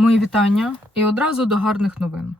Мої вітання і одразу до гарних новин.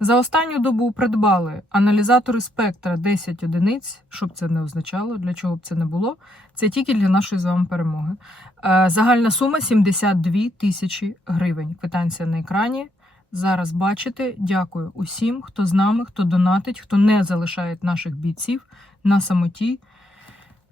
За останню добу придбали аналізатори спектра 10 одиниць, щоб це не означало, для чого б це не було. Це тільки для нашої з вами перемоги. Е, Загальна сума 72 тисячі гривень. Квитанція на екрані. Зараз бачите. Дякую усім, хто з нами, хто донатить, хто не залишає наших бійців на самоті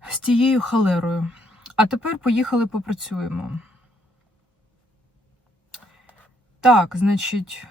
з тією халерою. А тепер поїхали попрацюємо. Так, значить,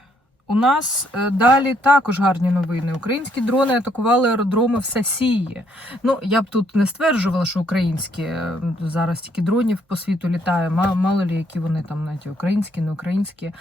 у нас е, далі також гарні новини. Українські дрони атакували аеродроми в Сасії. Ну, я б тут не стверджувала, що українські е, зараз тільки дронів по світу літає. Ма- Мало лі, які вони там, навіть українські, не українські.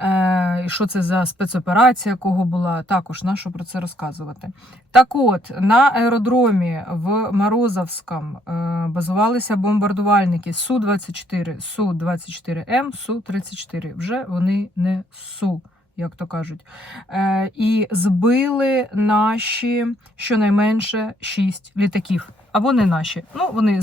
Е, що це за спецоперація, кого була, також на що про це розказувати. Так от, на аеродромі в Морозовському е, базувалися бомбардувальники Су-24, Су-24М, Су-34. Вже вони не Су, як то кажуть. Е, і збили наші щонайменше 6 літаків. Або не наші. Ну, вони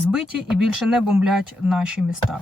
збиті і більше не бомблять наші міста.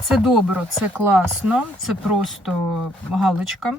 Це добре, це класно, це просто галочка.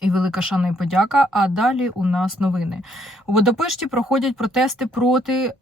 І велика шана і подяка. А далі у нас новини. У Будапешті проходять протести проти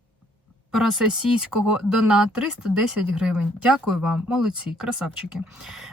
прососійського донат 310 гривень. Дякую вам, молодці, красавчики.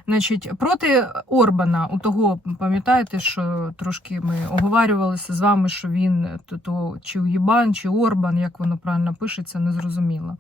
Значить, проти Орбана, у того, пам'ятаєте, що трошки ми оговарювалися з вами, що він то, то чи Уєбан, чи Орбан, як воно правильно пишеться, не зрозуміло.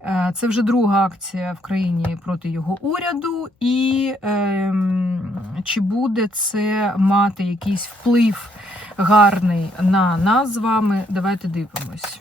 Е, Це вже друга акція в країні проти його уряду, і ем, чи буде це мати якийсь вплив гарний на нас з вами? Давайте дивимось.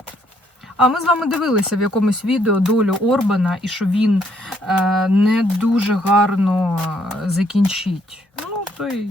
А ми з вами дивилися в якомусь відео долю Орбана і що він е, не дуже гарно закінчить. Ну, то й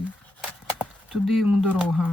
туди йому дорога.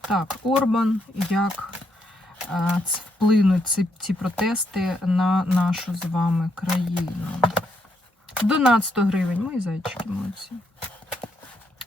Так, Орбан, як е, вплинуть ці, ці протести на нашу з вами країну. Донат 100 гривень. Мої зайчики молодці.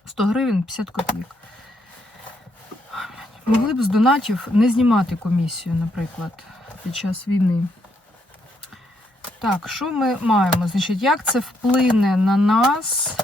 100 гривень 50 копійок. Могли б з донатів не знімати комісію, наприклад, під час війни. Так, що ми маємо? Значить, як це вплине на нас?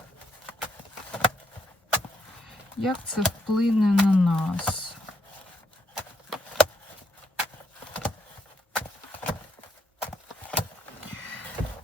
Як це вплине на нас?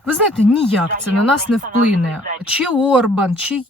Ви знаєте, ніяк це на нас не вплине. Чи Орбан, чи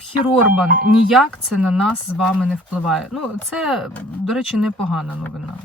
Хірорбан, ніяк це на нас з вами не впливає. Ну, це, до речі, непогана новина.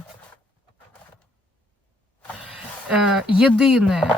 Е, єдине,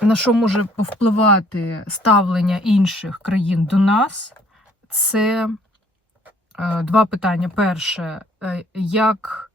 на що може повпливати ставлення інших країн до нас, це е, два питання. Перше, е, як,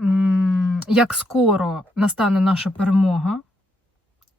м, як скоро настане наша перемога?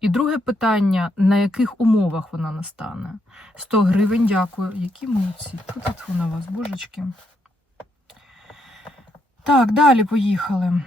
І друге питання, на яких умовах вона настане? 100 гривень, дякую. Які молодці. Тут на вас, божечки. Так, далі поїхали.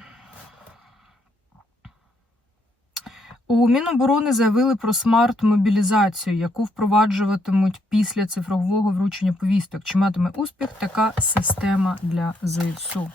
У Міноборони заявили про смарт-мобілізацію, яку впроваджуватимуть після цифрового вручення повісток. Чи матиме успіх така система для ЗСУ?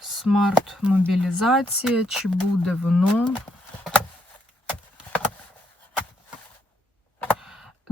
Смарт-мобілізація, чи буде воно?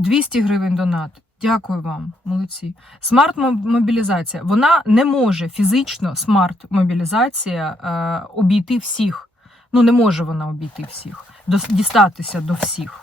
200 гривень донат. Дякую вам, молодці. Смарт-мобілізація. Вона не може фізично, смарт-мобілізація, е, обійти всіх. Ну, не може вона обійти всіх, дістатися до всіх.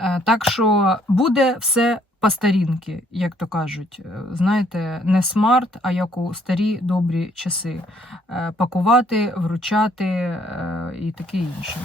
Е, Так що буде все по старінки, як то кажуть. Е, Знаєте, не смарт, а як у старі добрі часи. Е, Пакувати, вручати е, і таке інше.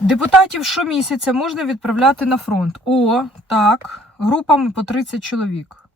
Депутатів щомісяця можна відправляти на фронт. О, так, групами по 30 чоловік.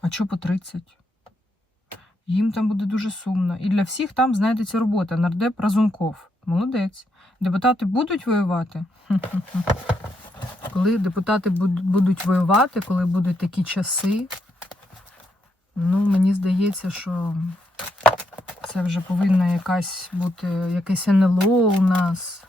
А чого по 30? Їм там буде дуже сумно. І для всіх там знайдеться робота. Нардеп Разумков. Молодець. Депутати будуть воювати? Коли депутати будуть воювати, коли будуть такі часи, ну, мені здається, що це вже повинна якась бути якесь НЛО у нас.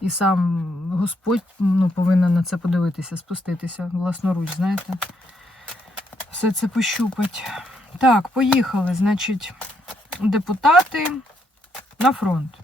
І сам Господь ну, повинен на це подивитися, спуститися власноруч, знаєте. Все це пощупать. Так, поїхали. Значить, депутати на фронт.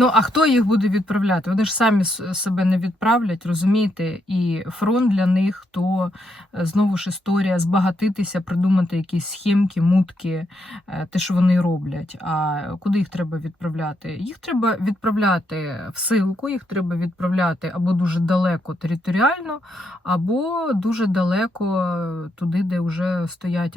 Ну, а хто їх буде відправляти? Вони ж самі себе не відправлять, розумієте? І фронт для них то е, знову ж історія збагатитися, придумати якісь схемки, мутки, е, те, що вони роблять. А куди їх треба відправляти? Їх треба відправляти в силку, їх треба відправляти або дуже далеко територіально, або дуже далеко е, туди, де вже стоять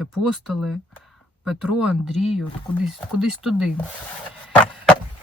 апостоли. Петро, Андрій, от кудись, кудись туди.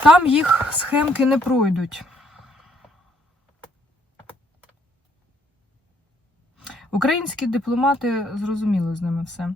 Там їх схемки не пройдуть. Українські дипломати зрозуміло з ними все.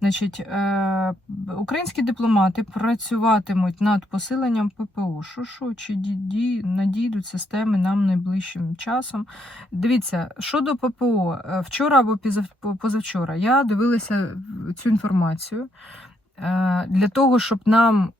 Значить, е, українські дипломати працюватимуть над посиленням ППО. Що, чи діді надійдуть системи нам найближчим часом? Дивіться, щодо ППО, е, вчора або позавчора я дивилася цю інформацію е, для того, щоб нам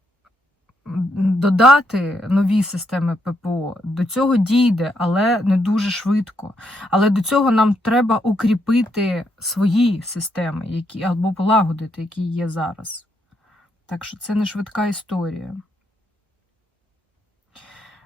додати нові системи ППО. До цього дійде, але не дуже швидко. Але до цього нам треба укріпити свої системи, які або полагодити, які є зараз. Так що це не швидка історія.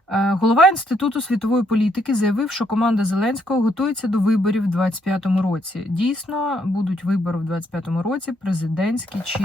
Е, Голова Інституту світової політики заявив, що команда Зеленського готується до виборів у 2025 році. Дійсно, будуть вибори в 2025 році, президентські чи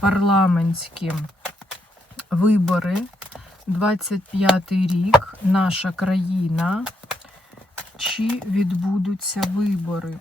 парламентські вибори. 25 рік, наша країна. Чи відбудуться вибори?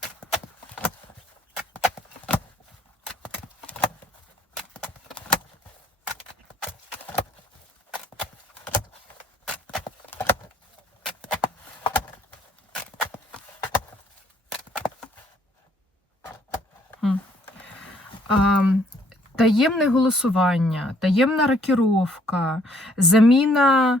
Таємне голосування, таємна рокіровка, заміна е,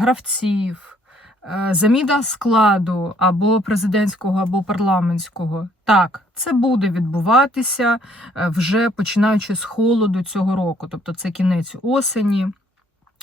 гравців, е, заміна складу або президентського, або парламентського. Так, це буде відбуватися е, вже починаючи з холоду цього року, тобто це кінець осені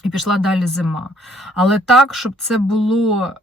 і пішла далі зима. Але так, щоб це було.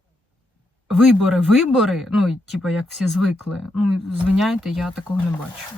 Вибори, вибори, ну, типу, як всі звикли. Ну, звиняйте, я такого не бачу.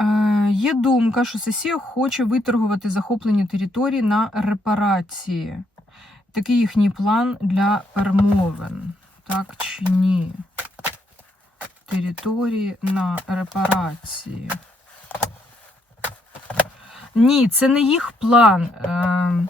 Е, Є думка, що Сесія хоче виторгувати захоплені території на репарації. Такий їхній план для перемовин. Так чи ні? Території на репарації. Ні, це не їх план. Е,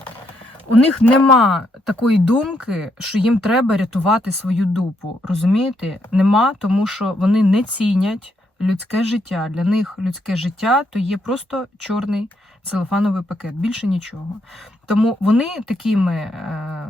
у них нема такої думки, що їм треба рятувати свою дупу. Розумієте? Нема, тому що вони не цінять людське життя. Для них людське життя то є просто чорний целофановий пакет, більше нічого. Тому вони такими, е,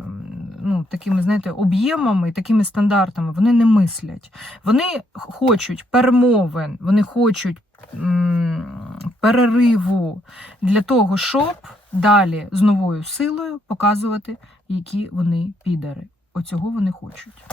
ну, такими, знаєте, об'ємами, такими стандартами вони не мислять. Вони хочуть перемовин, вони хочуть м, перериву для того, щоб далі з новою силою показувати, які вони підари. Оцього вони хочуть.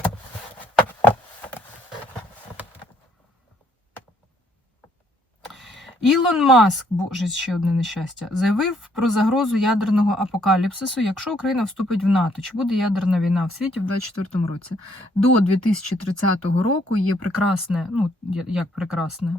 Ілон Маск, боже, ще одне нещастя, заявив про загрозу ядерного апокаліпсису, якщо Україна вступить в НАТО. Чи буде ядерна війна в світі в 2024 році? До 2030 року є прекрасне, ну як прекрасне.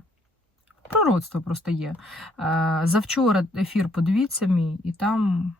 Пророцтво просто є. Е, Завчора ефір подивіться мій, і там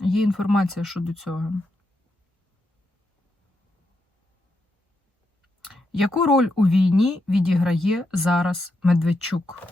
є інформація щодо цього. Яку роль у війні відіграє зараз Медведчук?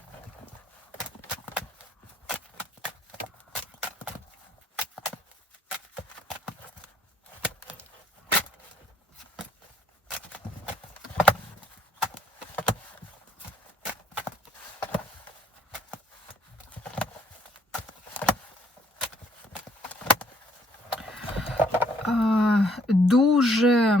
А, Дуже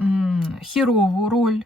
м, хірову роль,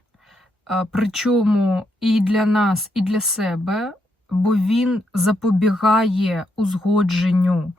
причому і для нас, і для себе, бо він запобігає узгодженню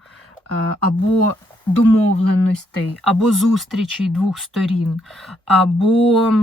або домовленостей, або зустрічей двох сторін, або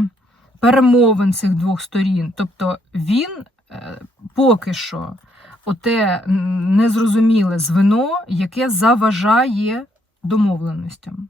перемовин цих двох сторін. Тобто він е, поки що оте незрозуміле звено, яке заважає домовленостям.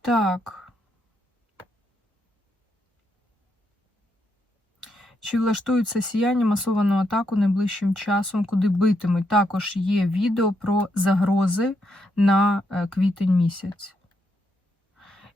Так. Чи влаштуються сіяння масовану атаку найближчим часом, куди битимуть? Також є відео про загрози на е, квітень місяць.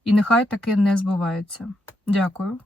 І нехай таке не збувається. Дякую.